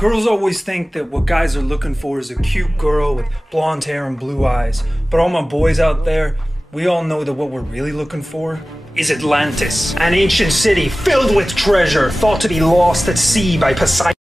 Girls always think that what guys are looking for is a cute girl with blonde hair and blue eyes. But all my boys out there, we all know that what we're really looking for is Atlantis, an ancient city filled with treasure thought to be lost at sea by Poseidon.